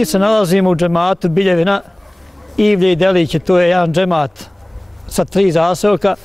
Mi se nalazimo u džematu Biljevina, Ivlje i Deliće, to je jedan džemat sa tri zaselka.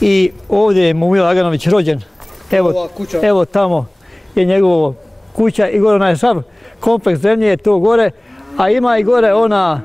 I ovdje je Mumio Aganović rođen. Evo, evo tamo je njegovo kuća i gore onaj sav kompleks zemlje je to gore. A ima i gore ona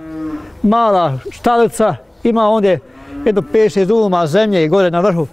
mala štalica, ima ondje jedno 5-6 uluma zemlje i gore na vrhu.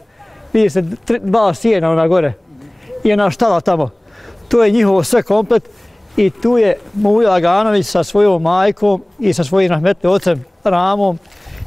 Vidi se dva sijena ona gore i ona štala tamo. To je njihovo sve komplet i tu je Mujo Aganović sa svojom majkom i sa svojim rahmetnim ocem Ramom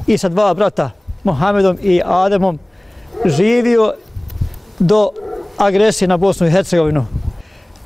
i sa dva brata Mohamedom i Ademom živio do agresije na Bosnu i Hercegovinu.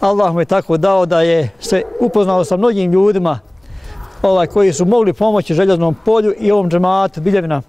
Allah mu je tako dao da je se upoznao sa mnogim ljudima ovaj, koji su mogli pomoći željeznom polju i ovom džematu Biljevina.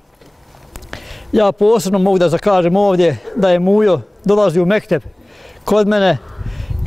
Ja posebno mogu da zakažem ovdje da je Mujo dolazi u Mekteb kod mene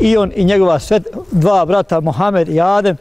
i on i njegova sve dva brata Mohamed i Adem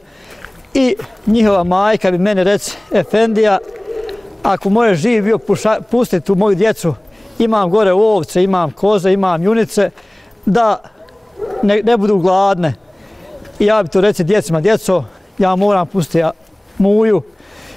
i njihova majka bi mene reci Efendija ako moje živ bio pustiti tu moju djecu imam gore ovce, imam koze, imam junice da ne, ne budu gladne i ja bi to reci djecima djeco ja moram pustiti muju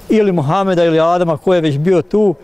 ili Mohameda ili Adama koji je već bio tu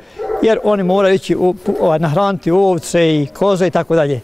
jer oni moraju ići u, u, ovaj, nahraniti ovce i koze i tako dalje.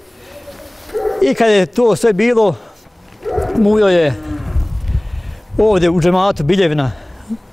I kad je to sve bilo, Mujo je ovdje u džematu Biljevina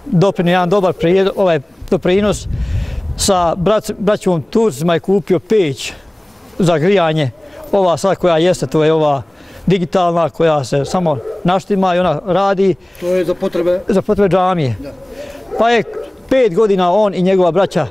doprinio jedan dobar prijed, ovaj doprinos sa brat, braćom Turcima i kupio peć za grijanje. Ova sad koja jeste, to je ova digitalna koja se samo naštima i ona radi. To je za potrebe? Za potrebe džamije. Da. Pa je pet godina on i njegova braća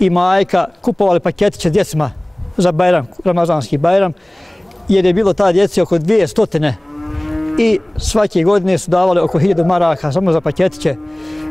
i majka kupovali paketiće djecima za Bajram, Ramazanski Bajram jer je bilo ta djeci oko dvije stotine i svake godine su davali oko hiljadu maraka samo za paketiće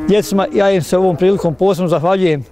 djecima. Ja im se ovom prilikom posebno zahvaljujem.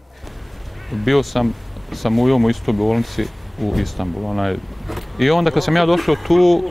Bio sam sa mujom u istoj bolnici u Istanbulu. Onaj. I onda kad sam ja došao tu,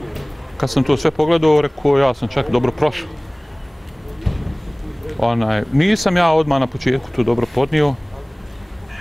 kad sam to sve pogledao, rekao ja sam čak dobro prošao. Onaj, nisam ja odmah na početku tu dobro podnio,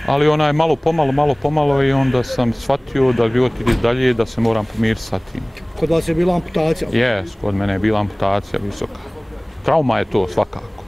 ali ona je malo pomalo, malo pomalo i onda sam shvatio da život ide dalje da se moram pomiriti sa tim. Kod vas je bila amputacija? Jes, kod mene je bila amputacija visoka. Trauma je to svakako.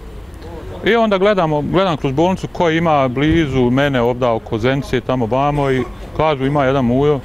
I onda gledamo, gledam kroz bolnicu ko ima blizu mene ovdje oko Zence tamo vamo i kažu ima jedan mujo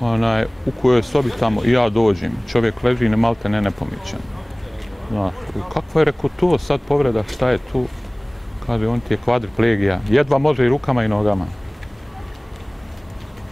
onaj, u kojoj sobi tamo i ja dođem. Čovjek leži ne malte ne nepomićan. Znaš, kako je rekao to sad povreda, šta je tu? Kaže, on ti je kvadriplegija. Jedva može i rukama i nogama.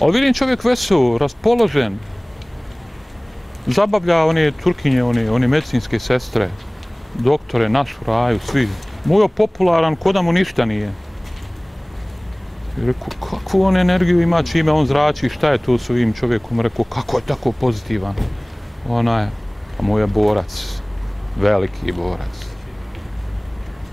Ali vidim čovjek vesel, raspoložen. Zabavlja one turkinje, one, one medicinske sestre, doktore, našu raju, svi. Mujo popularan, ko da mu ništa nije. I rekao, kakvu on energiju ima, čime on zrači, šta je to s ovim čovjekom? Rekao, kako je tako pozitivan? Ona je, a moj je borac, veliki borac.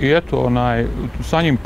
I eto, onaj, sa njim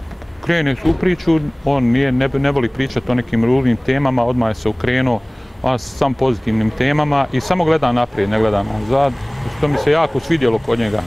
kreneš u priču, on nije, ne, ne voli pričati o nekim ružnim temama, odmah je se ukrenuo a sam pozitivnim temama i samo gleda naprijed, ne gleda nazad, što mi se jako svidjelo kod njega.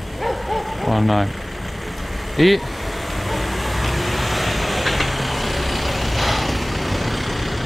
Onaj. I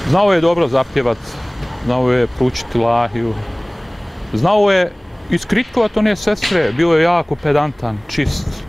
znao je dobro zapjevat, znao je pručiti lahiju, znao je iskritkovat one sestre, bio je jako pedantan, čist,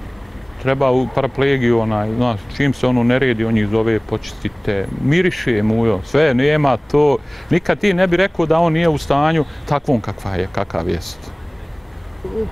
treba u paraplegiju, onaj, znaš, čim se ono ne redi, on ih zove, počistite, miriše mujo, sve, nema to, nikad ti ne bi rekao da on nije u stanju takvom kakva je, kakav jest.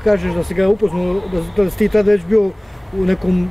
Kažeš da si ga upoznao, da, da si ti tada već bio u nekom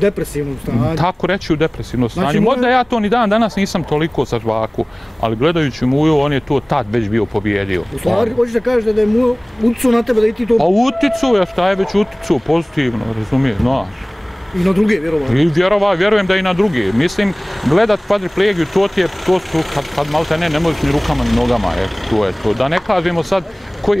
depresivnom stanju. Tako reći u depresivnom stanju. Znači, Možda ja to ni dan danas nisam toliko sa žvaku, ali gledajući Muju, on je to tad već bio pobjedio. U stvari, hoćeš da kažeš da je Mujo uticu na tebe da i ti to... Pa uticu, ja šta je već uticu, pozitivno, razumije, znaš. I na druge, vjerovatno. I vjerova, vjerujem da i na druge. Mislim, gledat kvadriplegiju, to ti je, to su, kad, kad malo te ne, ne možeš ni rukama ni nogama, je, to je to. Da ne kažemo sad, koji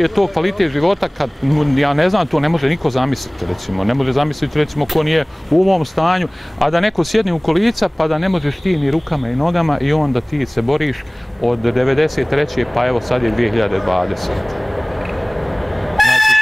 je to kvalitet života kad, ja ne znam, to ne može niko zamisliti, recimo. Ne može zamisliti, recimo, ko nije u mom stanju, a da neko sjedni u kolica, pa da ne možeš ti ni rukama i nogama i onda ti se boriš od 93. pa evo sad je 2020.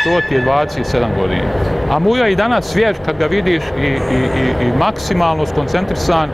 To ti je 27 godina. A Mujo je i danas svjež kad ga vidiš i, i, i, i maksimalno skoncentrisan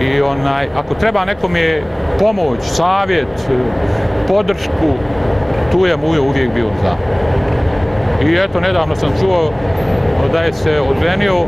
i onaj, ako treba nekom je pomoć, savjet, podršku, tu je Mujo uvijek bio za. I eto, nedavno sam čuo da je se oženio.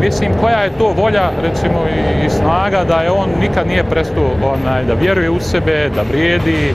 Mislim, koja je to volja, recimo, i snaga da je on nikad nije prestao onaj, da vjeruje u sebe, da vrijedi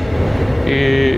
i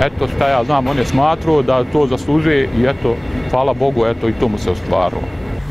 eto šta ja znam, on je smatrao da to zaslužuje i eto, hvala Bogu, eto i to mu se ostvarilo.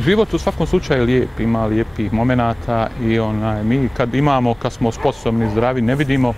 Život u svakom slučaju je lijep, ima lijepih momenata i onaj, mi kad imamo, kad smo sposobni, zdravi, ne vidimo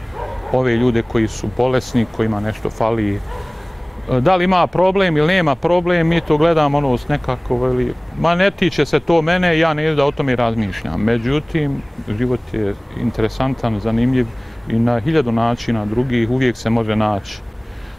ove ljude koji su bolesni, kojima nešto fali. E, da li ima problem ili nema problem, mi to gledamo ono s nekako, veli, ma ne tiče se to mene, ja ne da o tome razmišljam. Međutim, život je interesantan, zanimljiv i na hiljadu načina drugih uvijek se može naći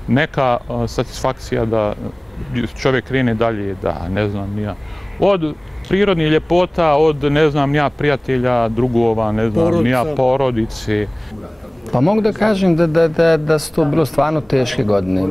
neka satisfakcija da čovjek krene dalje, da ne znam nija. Od prirodnih ljepota, od ne znam nija prijatelja, drugova, ne znam nija porodice. Pa mogu da kažem da, da, da, da su to bilo stvarno teške godine.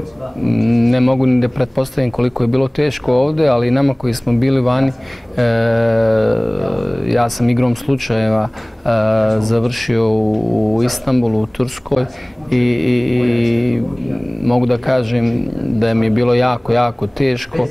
Ne mogu ni da pretpostavim koliko je bilo teško ovde, ali nama koji smo bili vani, e, ja sam igrom slučajeva e, završio u, u Istanbulu, u Turskoj i, i, i mogu da kažem da mi je bilo jako, jako teško e,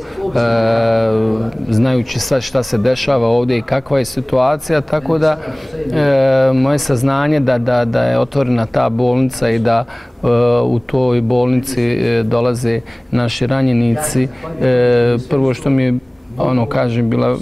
znajući sve šta se dešava ovdje i kakva je situacija, tako da e, moje saznanje da, da, da je otvorena ta bolnica i da e, u toj bolnici e, dolaze naši ranjenici. E, prvo što mi je Pa ono kažem, bila,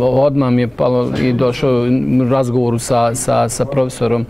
odmah mi je palo i došao u razgovoru sa, sa, sa profesorom e,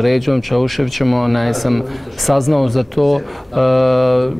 Ređom Čauševićem, onaj sam saznao za to, e,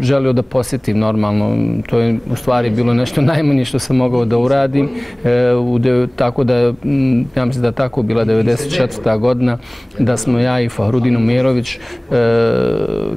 želio da posjetim normalno, to je u stvari bilo nešto najmanje što sam mogao da uradim, e, u tako da, mm, ja mislim da tako bila 94. godina, da smo ja i Fahrudin Umerović, e,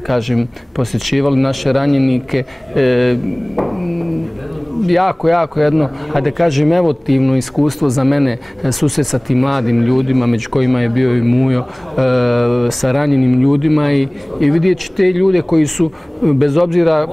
kažem, posjećivali naše ranjenike, e, jako, jako jedno, a da kažem, emotivno iskustvo za mene e, susret sa tim mladim ljudima, među kojima je bio i Mujo, e, sa ranjenim ljudima i, i vidjet te ljude koji su, bez obzira,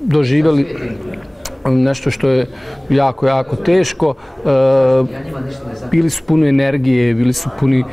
doživjeli nešto što je jako, jako teško. E, bili su puni energije, bili su puni e,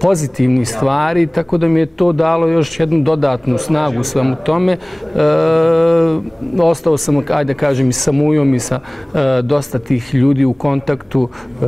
pozitivni stvari, tako da mi je to dalo još jednu dodatnu snagu svemu tome. E, ostao sam, ajde kažem, i sa Mujom i sa e, dosta tih ljudi u kontaktu, e,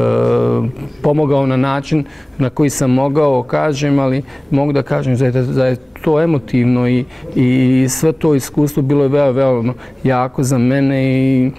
pomogao na način na koji sam mogao, kažem, ali mogu da kažem da je, da je to emotivno i, i sve to iskustvo bilo je veoma, veoma jako za mene i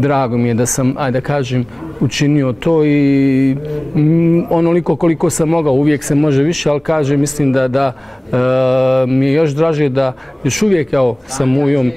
drago mi je da sam, ajde kažem, učinio to i mm, onoliko koliko sam mogao, uvijek se može više, ali kažem, mislim da, da e, mi je još draže da još uvijek, evo, sa mujom e,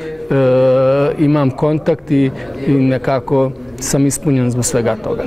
imam kontakt i, i nekako sam ispunjen zbog svega toga.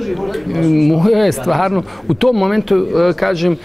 Moje je stvarno, u tom momentu, e, kažem,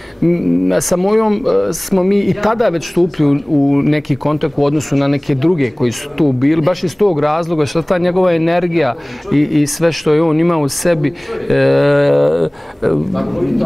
sa mojom e, smo mi i tada već stupili u neki kontakt u odnosu na neke druge koji su tu bili, baš iz tog razloga što ta njegova energija i, i sve što je on imao u sebi e, e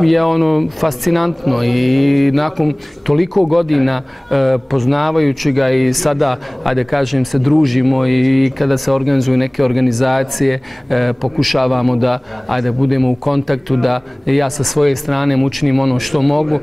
je ono fascinantno i nakon toliko godina e, poznavajući ga i sada, ajde kažem, se družimo i kada se organizuju neke organizacije, e, pokušavamo da ajde budemo u kontaktu, da ja sa svoje strane učinim ono što mogu, uh,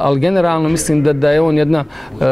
ali generalno mislim da da je on jedna e,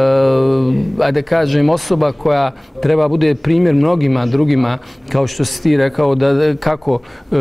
ajde kažem osoba koja treba bude primjer mnogima drugima kao što si ti rekao da kako e,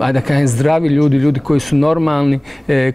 ajde kažem zdravi ljudi, ljudi koji su normalni,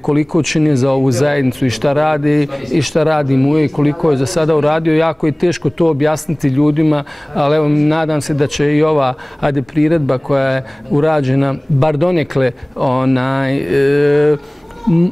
koliko čini za ovu zajednicu i šta radi i šta radi mu i koliko je za sada uradio, jako je teško to objasniti ljudima, ali evo nadam se da će i ova ajde priredba koja je urađena, bar donekle, onaj, e,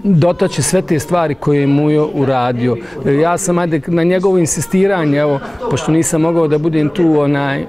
dotaći sve te stvari koje je Mujo uradio. Ja sam ajde, na njegovo insistiranje, evo, pošto nisam mogao da budem tu onaj,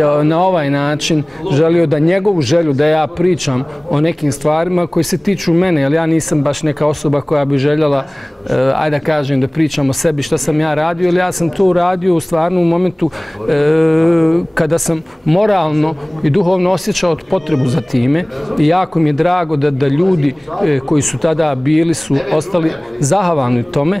na ovaj način, želio da njegovu želju da ja pričam o nekim stvarima koji se tiču mene, jer ja nisam baš neka osoba koja bi željela, e, ajde da kažem, da pričam o sebi što sam ja radio, ili ja sam to uradio u stvarnom momentu e, kada sam moralno i duhovno osjećao potrebu za time i jako mi je drago da, da ljudi e, koji su tada bili su ostali zahavani tome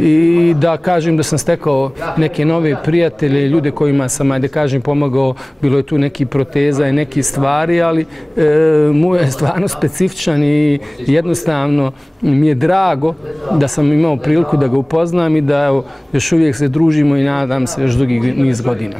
i da kažem da sam stekao neke nove prijatelje, ljude kojima sam, ajde kažem, pomagao, bilo je tu neki proteza i neki stvari, ali e, mu je stvarno specifičan i jednostavno mi je drago da sam imao priliku da ga upoznam i da evo, još uvijek se družimo i nadam se još dugi niz godina.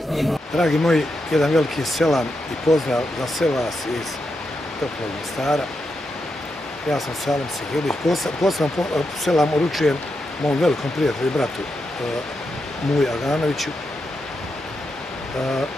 Dragi moji, jedan veliki selam i pozdrav za sve vas iz Toplog Mostara. Ja sam Salim Sigilić. Posebno selam uručujem mom velikom prijatelju i bratu e, uh, Muja Aganoviću. Uh,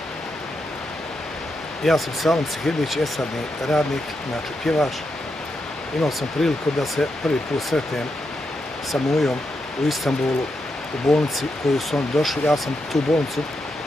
ja sam Salim Sihirović, esadni radnik, znači pjevač. Imao sam priliku da se prvi put sretnem sa Mujom u Istanbulu, u bolnici koju su on došli. Ja sam tu bolnicu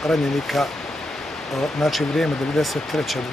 ranjenika, e, znači vrijeme 93.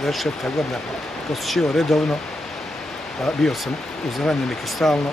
94. godina posjećio redovno, pa bio sam uz ranjenike stalno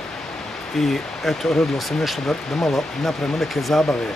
i eto, rodilo se nešto da, da malo napravimo neke zabave e,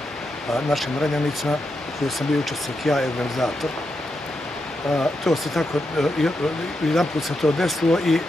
našim ranjenicima u kojoj sam bio učestnik ja i organizator. E, to se tako, jedan put se to desilo i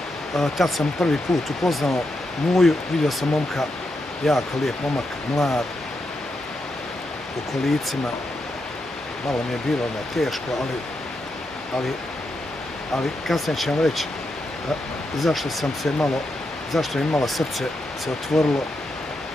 tad sam prvi put upoznao Muju, vidio sam momka, jako lijep momak, mlad, u kolicima, malo mi je bilo na teško, ali, ali, ali kasnije ću vam reći zašto sam se malo, zašto je malo srce se otvorilo.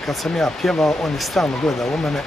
Kad sam ja pjevao, on je stalno gledao u mene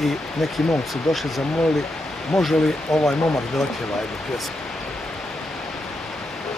i neki momci došli zamolili može li ovaj momak da otjeva jednu pjesmu.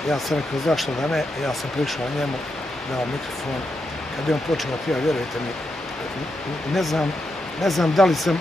Ja sam rekao zašto da ne, ja sam prišao njemu, dao mikrofon. Kad je on počeo pjeva, vjerujte mi, ne znam, ne znam da li sam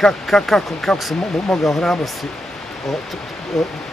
kako, kako, kako sam mogao hrabrosti,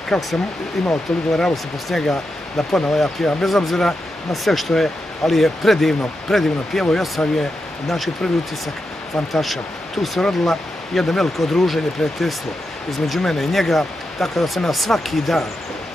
kako sam imao toliko hrabrosti posle njega da ponovo ja pjevam, bez obzira na sve što je, ali je predivno, predivno pjevo i je, znači prvi utisak fantašan. Tu se rodila jedno veliko druženje, prijateljstvo između mene i njega, tako da sam ja svaki dan,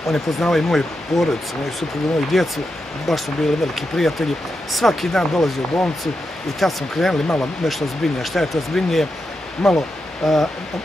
one poznavaju i moju porodicu, moju suprugu, moju djecu, baš smo bili veliki prijatelji, svaki dan dolazi u bolnicu i tad smo krenuli malo nešto zbiljnije. Šta je to zbiljnije? Malo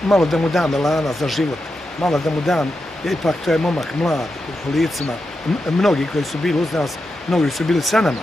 malo da mu dam elana za život, malo da mu dam, ipak to je momak mlad u kolicima, mnogi koji su bili uz nas, mnogi su bili sa nama,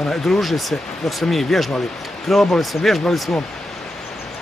ona, družili se dok smo mi vježbali, probali smo, vježbali smo,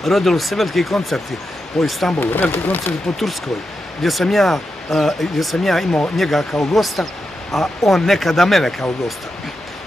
rodili se veliki koncerti po Istanbulu, veliki koncerti po Turskoj, gdje sam ja, Eh, gdje sam ja imao njega kao gosta, a on nekada mene kao gosta.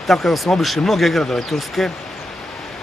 Tako da smo obišli mnoge gradove Turske,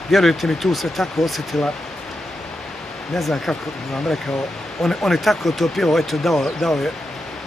vjerujte mi, tu se tako osjetila ne znam kako vam rekao, on, on je tako to pjevao, eto, dao, dao je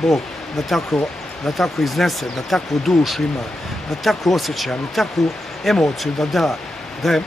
Bog da tako, da tako iznese, da takvu dušu ima, da tako osjećam, da takvu emociju da da, da je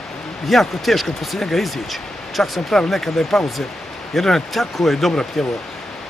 jako teško posle njega izići. Čak sam pravio nekada je pauze, jer on je tako je dobro pjevao.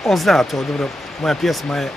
On zna to dobro, moja pjesma je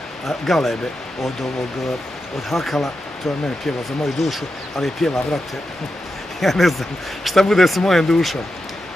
Galebe od ovog, e, od Hakala, to je mene pjeva za moju dušu, ali je pjeva, brate, ja ne znam šta bude sa mojom dušom.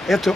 Eto,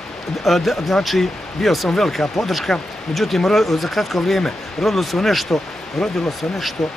znači, bio sam velika podrška, međutim, za kratko vrijeme rodilo se nešto, rodilo se nešto,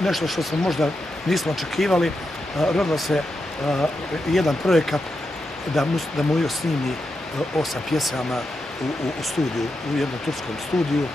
nešto što smo možda nismo očekivali, rodilo se jedan projekat da mu, da mu snimi osam pjesama u, u, u studiju, u jednom turskom studiju,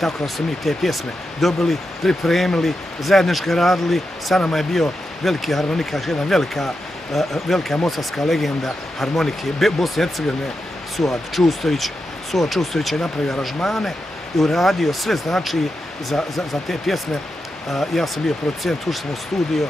tako da smo mi te pjesme dobili, pripremili, zajednički radili, sa nama je bio veliki harmonikaš, jedan velika eh, eh, velika mostarska legenda harmonike Bosne i Hercegovine, Suad Čustović. Suad Čustović je napravio aranžmane i uradio sve znači za, za, za te pjesme. Eh, ja sam bio producent, ušli smo u studio,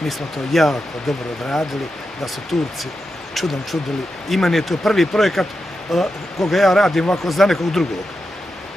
mi smo to jako dobro odradili, da su Turci čudom čudili. I meni je to prvi projekat koga ja radim ovako za nekog drugog.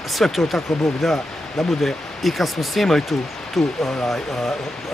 Sve to tako Bog da, da bude. I kad smo snimali tu, tu ovaj, eh,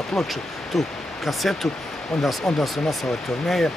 ploču, tu kasetu, onda, onda su nasale turneje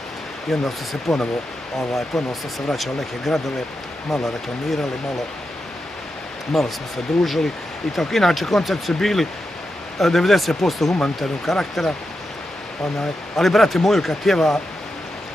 i onda su se ponovo, ovaj, ponovo sam se vraćao neke gradove, malo reklamirali, malo, malo smo se družili i tako. Inače, koncert su bili eh, 90% humanitarnog karaktera, onaj, ali brate moju kad pjeva,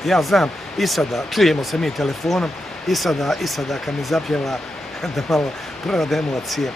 ja znam i sada, čujemo se mi telefonom, i sada, i sada kad mi zapjeva da malo prorade emocije.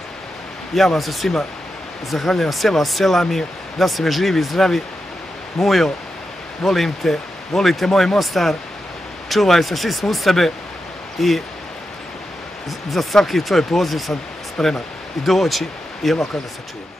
Ja vam se svima zahvaljujem, sve vas selami, da se me živi, zdravi, Mujo, volim te, volite moj Mostar, čuvaj se, svi smo u sebe i za svaki tvoj poziv sam spreman i doći i evo kada se čujemo.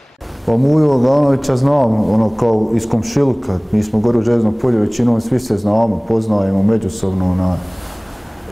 Pa Mujo Laganovića znam, ono kao iz komšiluka, mi smo gore u Žeznom polju, većinom svi se znamo, poznajemo međusobno, onaj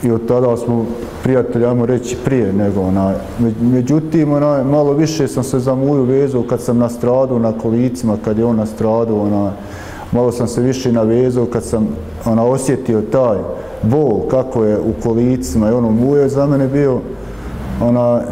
i od tada smo prijatelji, ajmo reći, prije nego, ona, međutim, ona, malo više sam se za Muju vezao kad sam na stradu, na kolicima, kad je on na stradu, ona, malo sam se više navezao kad sam ona, osjetio taj bol kako je u kolicima. I ono, Mujo je za mene bio, ona,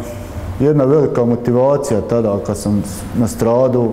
jedna velika motivacija tada kad sam na stradu,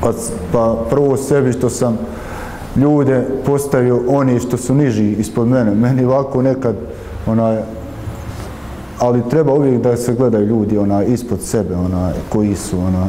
pa, pa prvo sebi što sam ljude postavio oni što su niži ispod mene. Meni ovako nekad, onaj, ali treba uvijek da se gledaju ljudi onaj, ispod sebe, onaj, koji su onaj,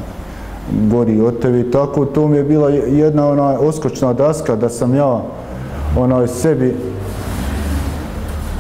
gori od tebi. Tako to mi je bila jedna onaj, oskočna daska da sam ja onaj, sebi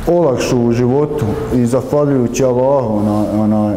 olakšu u životu i zahvaljujući Allahu, ona, ona,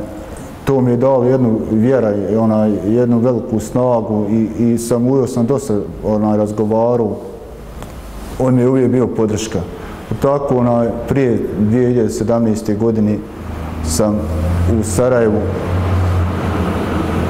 to mi je dalo jednu vjera i onaj, jednu veliku snagu i, i sam uvijek sam dosta onaj, razgovaru. On mi je uvijek bio podrška. Tako onaj, prije 2017. godine sam u Sarajevu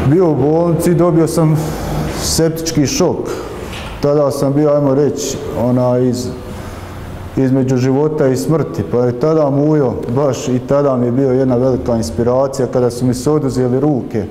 bio u bolnici, dobio sam septički šok. Tada sam bio, ajmo reći, ona iz između života i smrti. Pa je tada Mujo, baš i tada mi je bio jedna velika inspiracija kada su mi se oduzeli ruke.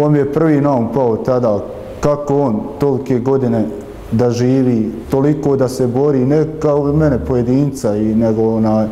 On mi je prvi naum pao tada kako on tolike godine da živi, toliko da se bori, ne kao mene pojedinca, i nego ona,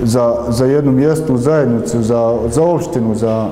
za, za jednu mjestu zajednicu, za, za opštinu, za,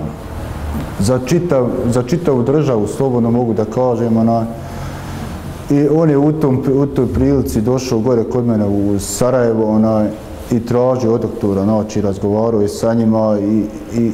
za, čitav, za čitavu državu, slobodno mogu da kažem, ona, I on je u, tom, u toj prilici došao gore kod mene u Sarajevo onaj, i tražio od doktora, noći, razgovarao je sa njima i, i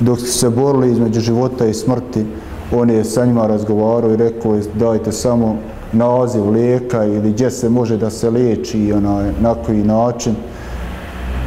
dok su se borili između života i smrti, on je sa njima razgovarao i rekao je dajte samo naziv lijeka ili gdje se može da se liječi i onaj, na koji način.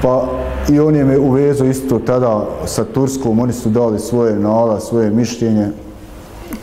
Pa i on je me uvezao isto tada sa Turskom, oni su dali svoje nala, svoje mišljenje,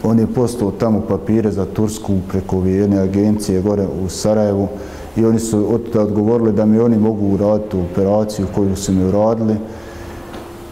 on je postao tamo papire za Tursku preko jedne agencije gore u Sarajevu i oni su od tada odgovorili da mi oni mogu uraditi operaciju koju su mi uradili.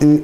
I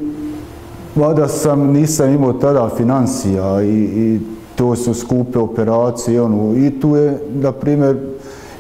mada sam, nisam imao tada financija i, i to su skupe operacije. Ono, I tu je, na primjer,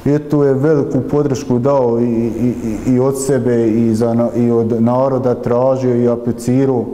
i tu je veliku podršku dao i, i, i od sebe i, za, i od naroda tražio i aplicirao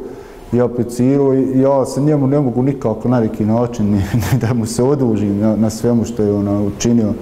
i aplicirao i ja se njemu ne mogu nikako na neki način ni, ni da mu se odužim na, na svemu što je ona učinio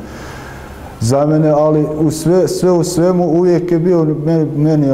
za mene, ali u sve, sve u svemu uvijek je bio meni, meni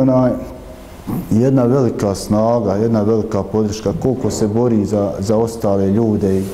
jedna velika snaga, jedna velika podrška, koliko se bori za, za ostale ljude i,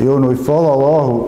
i ono i hvala Allahu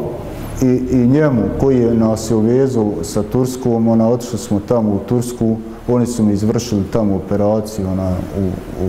i, i njemu koji je nas je uvezao sa Turskom, ona otišli smo tamo u Tursku, oni su mi izvršili tamo operaciju ona, u, u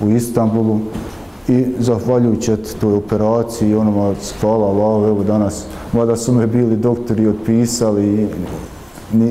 u Istanbulu i zahvaljujući toj operaciji onoma hvala Allah, evo danas, mada su me bili doktori otpisali, ni,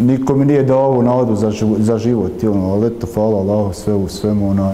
niko mi nije dao ovu nadu za, život, za život, i ono, ali eto, hvala Allah, sve u svemu, ona,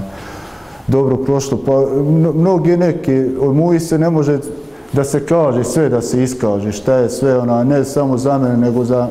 dobro prošlo, pa mnogi neki, od moji se ne može da se kaže sve, da se iskaže, šta je sve, ona, ne samo za mene, nego za,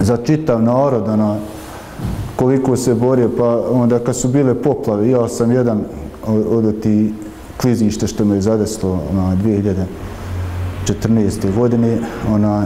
za čitav narod, ona, koliko se borio, pa onda kad su bile poplave, ja sam jedan od, od ti klizište što me je zadeslo ono, na 2014. godine, ona,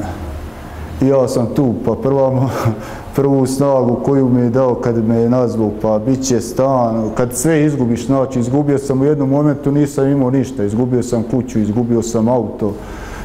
ja sam tu, pa prva, prvu snagu koju mi je dao kad me je nazvao, pa bit će stan, kad sve izgubiš, znači izgubio sam u jednom momentu, nisam imao ništa, izgubio sam kuću, izgubio sam auto,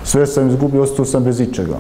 sve sam izgubio, ostao sam bez ičega.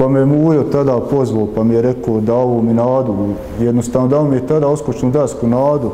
Pa me Mujo tada pozvao, pa mi je rekao da ovu mi nadu, jednostavno dao mi je tada oskočnu dasku nadu,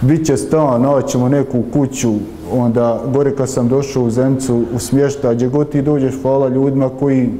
bit će stan, naćemo neku kuću, onda gore kad sam došao u Zemcu u smješta, gdje god ti dođeš, hvala ljudima koji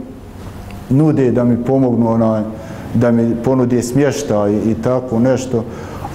nude da mi pomognu, onaj, da mi ponude smješta i, i tako nešto,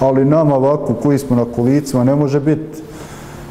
ali nama ovako koji smo na kolicima ne može biti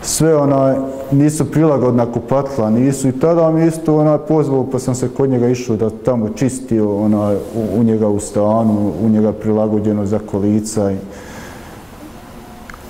sve onaj, nisu prilagodna kupatla, nisu i tada mi isto onaj pozvao pa sam se kod njega išao da tamo čistio onaj, u, u njega u stanu, u njega prilagođeno za kolica i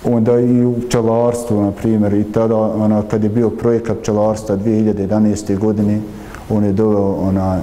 onda i u pčelarstvu, na primjer, i tada, ona, kad je bio projekat pčelarstva 2011. godine, on je doveo ona,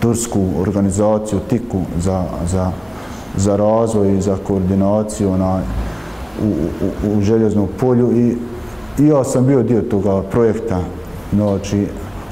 tursku organizaciju TIKU za, za, za razvoj i za koordinaciju ona, u, u, u željeznom polju i I ja sam bio dio toga projekta, znači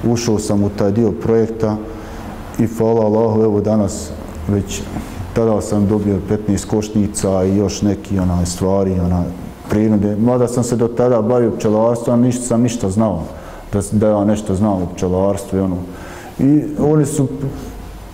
ušao sam u taj dio projekta i hvala Allahu, evo danas već tada sam dobio 15 košnica i još neki onaj stvari, ona prirode. Mada sam se do tada bavio pčelarstvom, ništa sam ništa znao da, da ja nešto znam o pčelarstvu i ono. I oni su,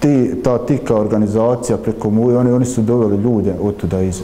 ti, ta tika organizacija preko moje, oni, oni su doveli ljude od tuda iz,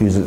iz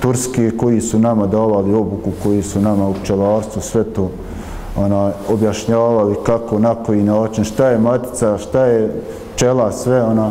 Turske koji su nama davali obuku, koji su nama u pčelarstvu sve to ona, objašnjavali kako, na koji način, šta je matica, šta je pčela, sve ona.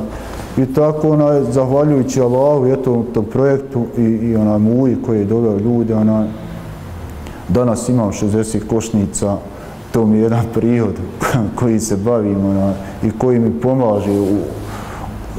I tako, ona, zahvaljujući Allahu i eto, tom projektu i, i ona muji koji je doveo ljude, ona, danas imam 60 košnica, to mi je jedan prihod koji se bavim ona, i koji mi pomaže u,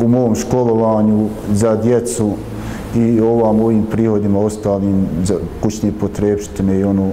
u mom školovanju za djecu i ovam ovim prihodima ostalim za kućne potrebštine i ono.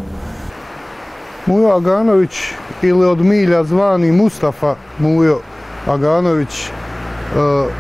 Mujo Aganović ili od Milja zvani Mustafa Mujo Aganović e,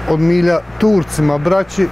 od milja Turcima, braći, e,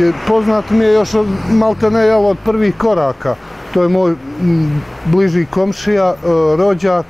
je poznat mi je još od malte ne od prvih koraka. To je moj mm, bliži komšija, e, rođak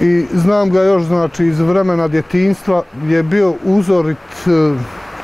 i znam ga još znači iz vremena djetinstva je bio uzorit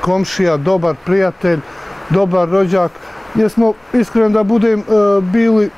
komšija, dobar prijatelj, dobar rođak. jer smo, iskreno da budem, e, bili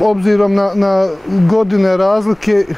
obzirom na, na godine razlike, e,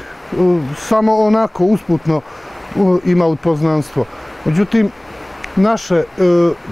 samo onako usputno e, imali poznanstvo. Međutim, naše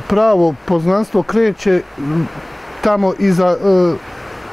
pravo poznanstvo kreće tamo iza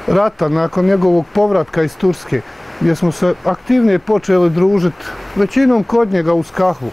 rata, nakon njegovog povratka iz Turske, gdje smo se aktivnije počeli družiti, većinom kod njega uz kahvu,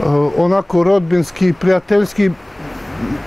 Eh, onako rodbinski, prijateljski,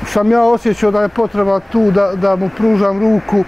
sam ja osjećao da je potreba tu da, da mu pružam ruku, eh,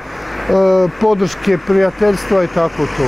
podrške, prijateljstva i tako to.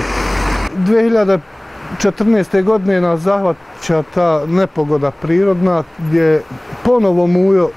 2014. godine nas zahvaća ta nepogoda prirodna gdje ponovo mujo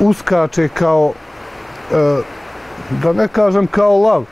uskače kao, e, da ne kažem kao lav.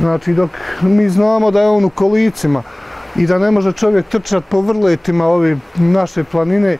Znači dok mi znamo da je on u kolicima i da ne može čovjek trčati po vrletima ove naše planine,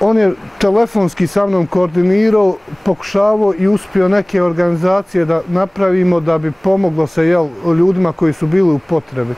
on je telefonski sa mnom koordinirao, pokušavao i uspio neke organizacije da napravimo da bi pomoglo se jel, ljudima koji su bili u potrebi.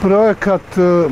Projekat eh,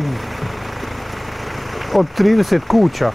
od 30 kuća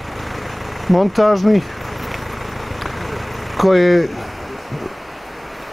montažnih koje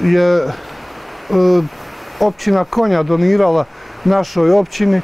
je eh, općina Konja donirala našoj općini.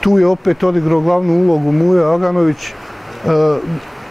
Tu je opet odigrao glavnu ulogu Mujo Aganović, e,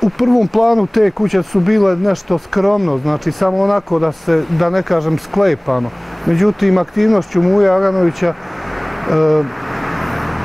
U prvom planu te kuće su bile nešto skromno, znači samo onako da se, da ne kažem, sklepano. Međutim, aktivnošću Muja Aganovića e,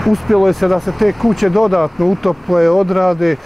uspjelo je se da se te kuće dodatno utople, odrade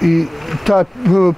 i taj e,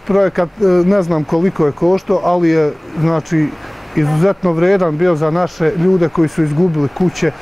projekat ne znam koliko je košto, ali je znači izuzetno vredan bio za naše ljude koji su izgubili kuće e,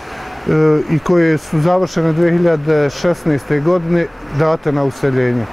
i koje su završene 2016. godine date na useljenje.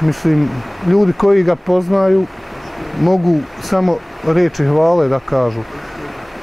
Mislim, ljudi koji ga poznaju mogu samo reći hvale da kažu.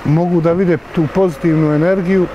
Mogu da vide tu pozitivnu energiju,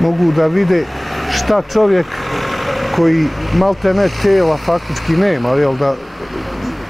mogu da vide šta čovjek koji malte ne tela faktički nema, jel da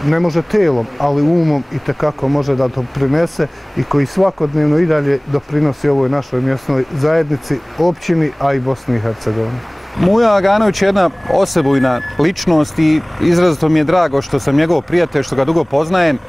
ne može telom, ali umom i tekako može da doprinese i koji svakodnevno i dalje doprinosi ovoj našoj mjesnoj zajednici, općini, a i Bosni i Hercegovini. Muja Aganović je jedna osebujna ličnost i izrazito mi je drago što sam njegov prijatelj, što ga dugo poznajem. E,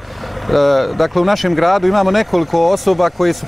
dakle, u našem gradu imamo nekoliko osoba koji su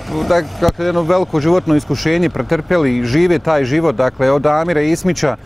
dakle, jedno veliko životno iskušenje pretrpjeli i žive taj život, dakle, od Amira Ismića,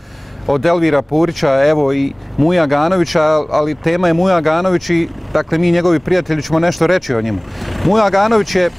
od Elvira Purića, evo i Muja Ganovića, ali tema je Muja Ganović i dakle mi njegovi prijatelji ćemo nešto reći o njemu. Muja Ganović je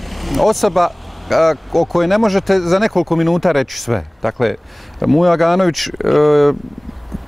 osoba o kojoj ne možete za nekoliko minuta reći sve. Dakle, Muja Ganović, e,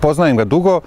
poznajem ga dugo,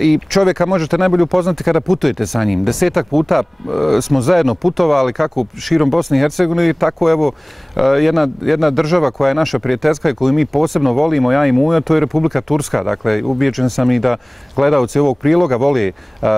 i čovjeka možete najbolje upoznati kada putujete sa njim. Desetak puta e, smo zajedno putovali kako širom Bosne i Hercegovine i tako evo e, jedna, jedna država koja je naša prijateljska i koju mi posebno volimo, ja i Muja, to je Republika Turska. Dakle, ubijeđen sam i da gledalci ovog priloga voli e,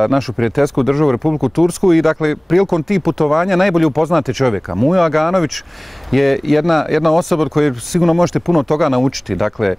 našu prijateljsku državu Republiku Tursku i dakle, prilikom tih putovanja najbolje upoznate čovjeka. Mujo Aganović je jedna, jedna osoba od koje sigurno možete puno toga naučiti. Dakle,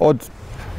od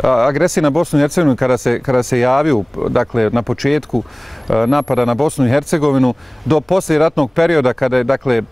agresije na Bosnu i Hercegovinu kada se, kada se javio dakle, na početku e, napada na Bosnu i Hercegovinu do poslije ratnog perioda kada je dakle, e,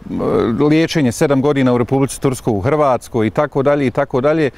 liječenje sedam godina u Republici Turskoj u Hrvatskoj i tako dalje i tako dalje. E,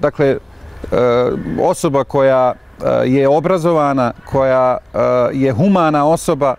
dakle, osoba koja je obrazovana, koja je humana osoba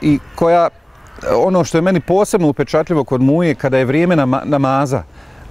i koja ono što je meni posebno upečatljivo kod Muje, kada je vrijeme namaza,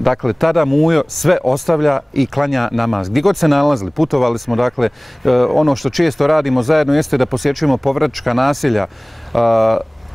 dakle, tada Mujo sve ostavlja i klanja namaz. Gdje god se nalazili, putovali smo, dakle, e, ono što često radimo zajedno jeste da posjećujemo povračka nasilja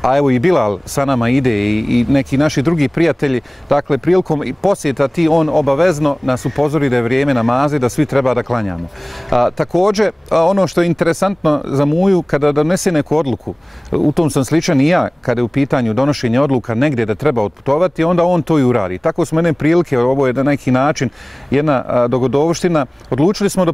a evo i Bilal sa nama ide i, i neki naši drugi prijatelji, dakle, prilikom posjeta ti on obavezno nas upozori da je vrijeme namaze, da svi treba da klanjamo. A, također, a, ono što je interesantno za Muju, kada donese neku odluku, u tom sam sličan i ja, kada je u pitanju donošenja odluka negdje da treba otputovati, onda on to i uradi. Tako smo jedne prilike, ovo je na neki način jedna a, dogodovština, odlučili smo da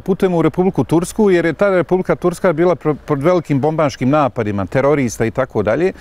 putujemo u Republiku Tursku, jer je ta Republika Turska bila pod velikim bombaškim napadima, terorista i tako dalje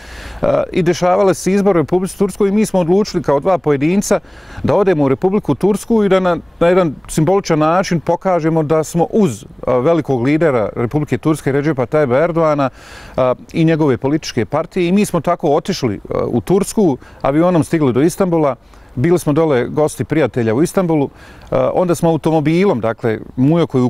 E, i dešavale se izbore u Republici Turskoj. I mi smo odlučili kao dva pojedinca da odemo u Republiku Tursku i da na, na jedan simboličan način pokažemo da smo uz e, velikog lidera Republike Turske Ređepa Tajba Erdoana e, i njegove političke partije. I mi smo tako otišli u Tursku, avionom stigli do Istambula, Bili smo dole gosti prijatelja u Istanbulu, e, onda smo automobilom, dakle, Mujo koji u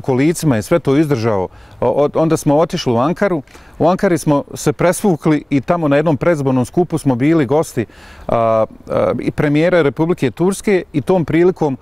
kolicima je sve to izdržao, onda smo otišli u Ankaru. U Ankari smo se presvukli i tamo na jednom predzbornom skupu smo bili gosti e, e, i premijera Republike Turske i tom prilikom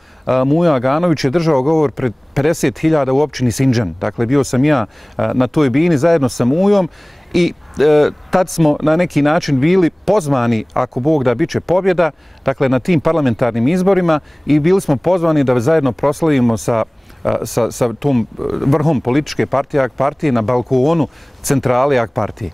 Mujo Aganović je držao govor pred 50.000 u općini Sinđan. Dakle, bio sam ja na toj bini zajedno sa Mujom i e, tad smo na neki način bili pozvani, ako Bog da biće pobjeda, dakle na tim parlamentarnim izborima i bili smo pozvani da zajedno proslavimo sa, e, sa, sa tom e, vrhom političke partije, AK partije, na balkonu centrale AK partije.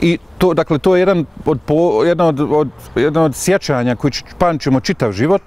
I to, dakle, to je jedan od, po, jedan od, od, jedan od sjećanja koji pančemo čitav život.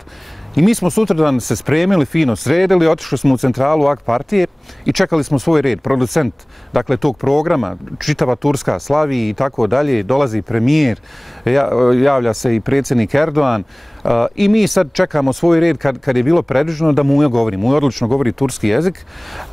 I mi smo sutradan se spremili, fino sredili, otišli smo u centralu AK partije i čekali smo svoj red. Producent dakle, tog programa, čitava Turska slavi i tako dalje, dolazi premijer, javlja se i predsjednik Erdoğan eh, i mi sad čekamo svoj red kad, kad je bilo predviđeno da Mujo govori. Mujo odlično govori turski jezik.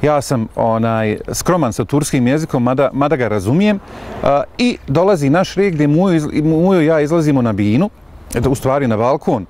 Ja sam onaj skroman sa turskim jezikom, mada, mada ga razumijem. Eh, I dolazi naš red gdje Mujo, Mujo i ja izlazimo na binu, E, u stvari na balkon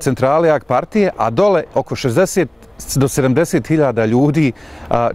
centrale AK partije, a dole oko 60 do 70 hiljada ljudi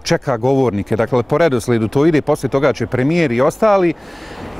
čeka govornike. Dakle, po redosledu to ide, poslije toga će premijer i ostali.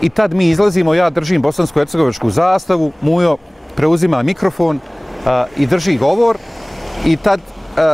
I tad mi izlazimo, ja držim bosansko-hercegovačku zastavu, Mujo preuzima mikrofon i drži govor. I tad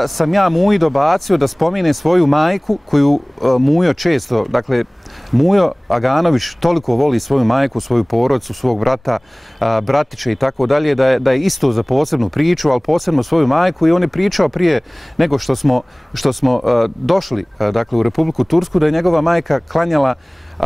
sam ja Muji dobacio da spomine svoju majku koju Mujo često, dakle, Mujo Aganović toliko voli svoju majku, svoju porodcu, svog brata, bratića i tako dalje, da je, da je isto za posebnu priču, ali posebno svoju majku i on je pričao prije nego što smo, što smo došli dakle, u Republiku Tursku, da je njegova majka klanjala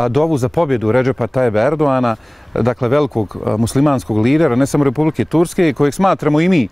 dovu za pobjedu Ređepa Tajeba Erdoana, dakle velikog muslimanskog lidera, ne samo Republike Turske, kojeg smatramo i mi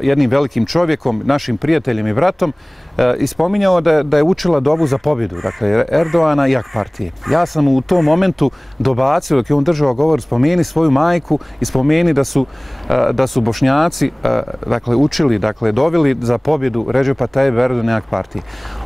jednim velikim čovjekom, našim prijateljem i bratom, ispominjao da, da je učila dovu za pobjedu, dakle Erdoana i Jak partije. Ja sam u tom momentu dobacio, dok je on držao govor, spomeni svoju majku i spomeni da su, da su bošnjaci dakle, učili, dakle, dovili za pobjedu Ređepa Tajeba Erdoana i Jak partije.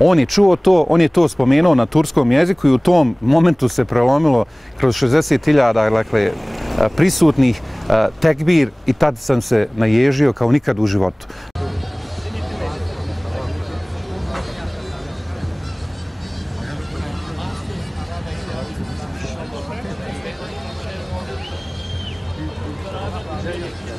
On je čuo to, on je to spomenuo na turskom jeziku i u tom momentu se prelomilo kroz 60.000 dakle, e, prisutnih e, tekbir i tad sam se naježio kao nikad u životu.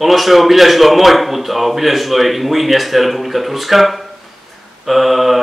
Ono što je obilježilo moj put, a obilježilo je i moj mjeste Republika Turska, e,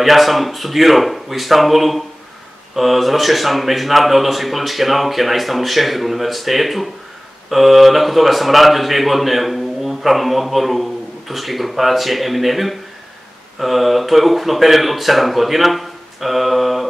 ja sam studirao u Istanbulu, E, završio sam međunarodne odnose i političke nauke na Istanbul Šehir univerzitetu. E, nakon toga sam radio dvije godine u upravnom odboru turske grupacije Eminevim. E, to je ukupno period od sedam godina.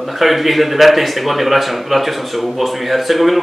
Na kraju 2019. godine vratio sam se u Bosnu i Hercegovinu.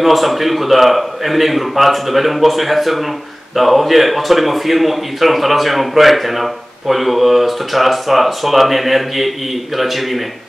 Imao sam priliku da Eminevim grupaciju dovedem u Bosnu i Hercegovinu, da ovdje otvorimo firmu i trenutno razvijamo projekte na polju stočarstva, solarne energije i građevine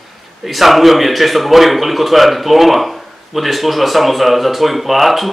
i sam Ujo mi je često govorio koliko tvoja diploma bude služila samo za, za tvoju platu,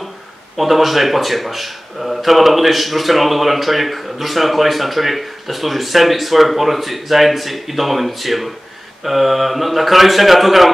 onda možeš da je pocijepaš. E, treba da budeš društveno odgovoran čovjek, društveno koristan čovjek, da služi sebi, svojoj porodici, zajednici i domovini cijeloj. E, na, na kraju svega toga e,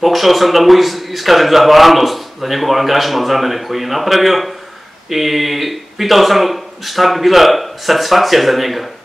pokušao sam da mu iz, iskažem zahvalnost za njegov angažman za mene koji je napravio i pitao sam šta bi bila satisfakcija za njega.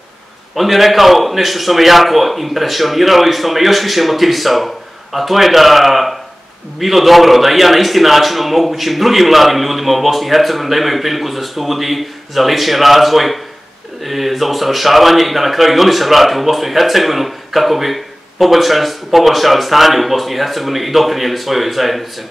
On mi je rekao nešto što me jako impresioniralo i što me još više motivisalo, a to je da bilo dobro da i ja na isti način omogućim drugim mladim ljudima u Bosni i Hercegovini da imaju priliku za studij, za lični razvoj, e, za usavršavanje i da na kraju i oni se vrati u Bosnu i Hercegovinu kako bi poboljšali, poboljšali stanje u Bosni i Hercegovini i doprinijeli svojoj zajednici. E,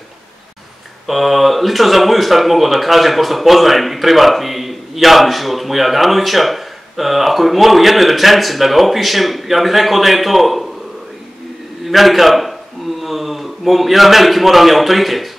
lično za Muju šta bih mogao da kažem, pošto poznajem i privatni i javni život Muja Ganovića, Eh, ako bi morao u jednoj rečenici da ga opišem, ja bih rekao da je to eh, velika mm, jedan veliki moralni autoritet.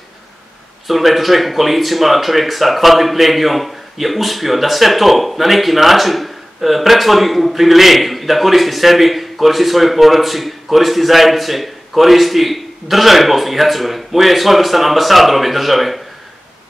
Zato da je to čovjek u kolicima, čovjek sa kvadriplegijom, je uspio da sve to na neki način e, pretvori u privilegiju i da koristi sebi, koristi svoje porodici, koristi zajednice, koristi države Bosne i Hercegovine. Mu je svoj vrstan ambasador ove države,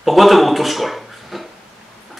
pogotovo u Turskoj.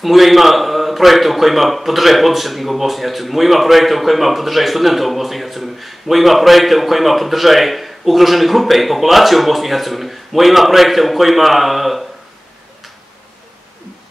Mujo ima e, projekte u kojima podržaje poduzetnika u Bosni i Hercegovini. Mujo ima projekte u kojima podržaje studenta u Bosni i Hercegovini. Mujo ima projekte u kojima podržaje ugrožene grupe i populacije u Bosni i Hercegovini. Mujo ima projekte u kojima e,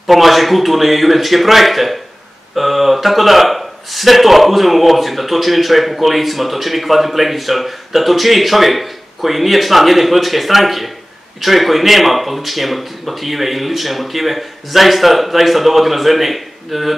pomaže kulturne i umjetničke projekte. E, tako da sve to ako uzmemo u obzir, da to čini čovjek u kolicima, to čini kvadriplegičar, da to čini čovjek koji nije član jedne političke stranke i čovjek koji nema političke motive ili lične motive, zaista, zaista dovodi nas do jedne,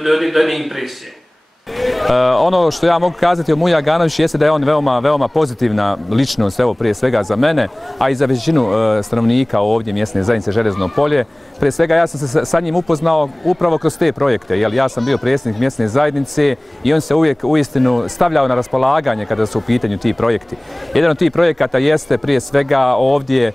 do jedne, do jedne impresije. E, ono što ja mogu kazati o Muja Ganović jeste da je on veoma, veoma pozitivna ličnost, evo prije svega za mene, a i za većinu e, stanovnika ovdje mjesne zajednice Železno polje. Prije svega ja sam se sa njim upoznao upravo kroz te projekte, jer ja sam bio predsjednik mjesne zajednice i on se uvijek u istinu stavljao na raspolaganje kada su u pitanju ti projekti. Jedan od tih projekata jeste prije svega ovdje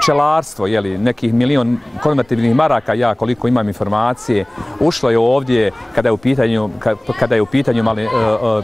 pčelarstvo, jeli, nekih milion konvertibilnih maraka, ja koliko imam informacije, ušlo je ovdje kada je u pitanju, kada je u pitanju mali, e, e,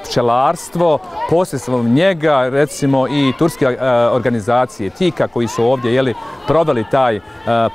pčelarstvo, posredstvom njega, recimo i turske e, organizacije TIKA koji su ovdje jeli, proveli taj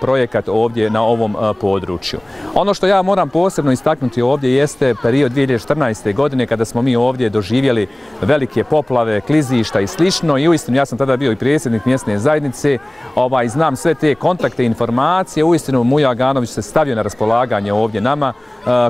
projekat ovdje na ovom području. Ono što ja moram posebno istaknuti ovdje jeste period 2014. godine kada smo mi ovdje doživjeli velike poplave, klizišta i slično i uistinu ja sam tada bio i predsjednik mjesne zajednice, ovaj, znam sve te kontakte i informacije, uistinu Muja Aganović se stavio na raspolaganje ovdje nama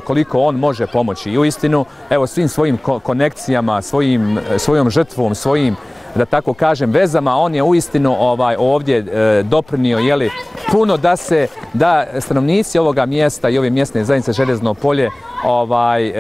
koliko on može pomoći i uistinu evo svim svojim konekcijama, svojim, e, svojom žrtvom, svojim da tako kažem, vezama, on je uistinu ovaj ovdje e, doprinio jeli, puno da se da stanovnici ovoga mjesta i ove mjesne zajednice Željezno polje ovaj e,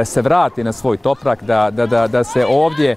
e, se vrati na svoj toprak da, da, da, da se ovdje e,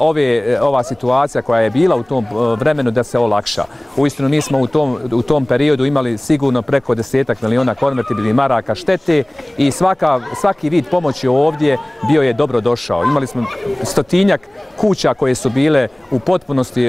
ove ova situacija koja je bila u tom vremenu da se olakša. Uistinu mi smo u tom u tom periodu imali sigurno preko desetak miliona konvertibilnih maraka štete i svaka svaki vid pomoći ovdje bio je dobro došao. Imali smo stotinjak kuća koje su bile u potpunosti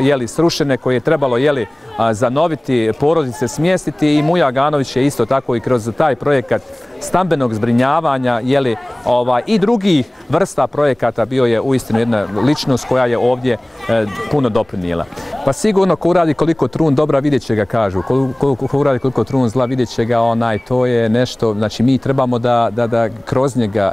jeli srušene koje je trebalo jeli zanoviti porodice smjestiti i Muja Ganović je isto tako i kroz taj projekat stambenog zbrinjavanja jeli, ovaj, i drugih vrsta projekata. Bio je uistinu jedna ličnost koja je ovdje e, puno doprinijela. Pa sigurno ko uradi koliko trun dobra vidjet će ga kažu, ko, ko, ko uradi koliko trun zla vidjet će ga onaj, to je nešto, znači mi trebamo da, da, da kroz njega,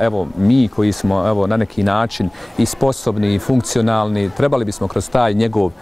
evo mi koji smo evo, na neki način i sposobni i funkcionalni, trebali bismo kroz taj njegov uh,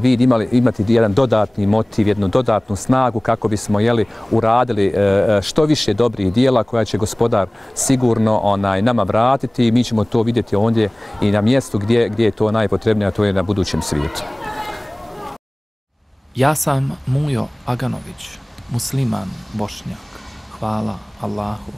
vid imali, imati jedan dodatni motiv, jednu dodatnu snagu kako bismo jeli, uradili uh, što više dobrih dijela koja će gospodar sigurno onaj nama vratiti i mi ćemo to vidjeti ondje i na mjestu gdje, gdje je to najpotrebnije, a to je na budućem svijetu. Ja sam Mujo Aganović, musliman bošnjak. Hvala Allahu.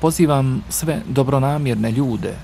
Pozivam sve dobronamjerne ljude,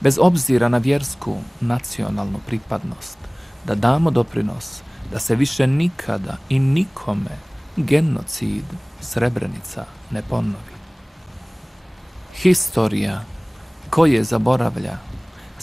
bez obzira na vjersku nacionalnu pripadnost, da damo doprinos da se više nikada i nikome genocid Srebrenica ne ponovi. Historija koje zaboravlja,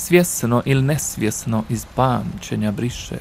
svjesno ili nesvjesno iz pamćenja briše,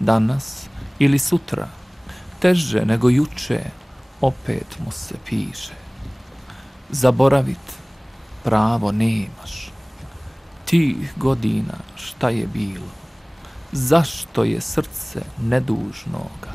danas ili sutra, teže nego juče, opet mu se piše. Zaboravit pravo nemaš. Tih godina šta je bilo? Zašto je srce nedužnoga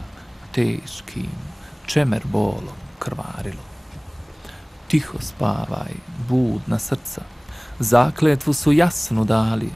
teškim čemer bolom krvarilo. Tiho spavaj, budna srca, zakletvu su jasno dali,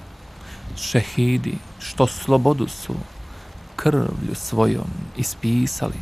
šehidi što slobodu su krvlju svojom ispisali.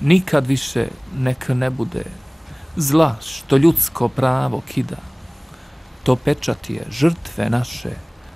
Nikad više nek ne bude zla što ljudsko pravo kida. To pečat je žrtve naše,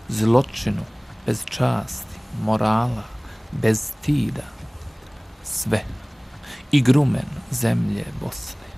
zločinu, bez časti, morala, bez stida. Sve. I grumen zemlje Bosne.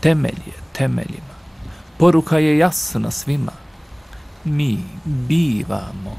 Temelj je temeljima. Poruka je jasna svima. Mi bivamo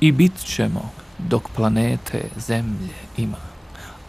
i bit ćemo dok planete zemlje ima.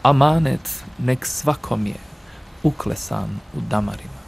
Amanet nek svakom je uklesan u damarima.